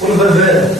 اون بره.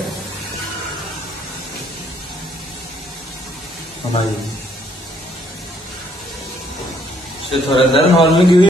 ستاره در حال میگوی